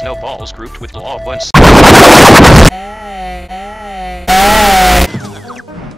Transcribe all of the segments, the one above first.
snowballs grouped with law once.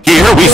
Here we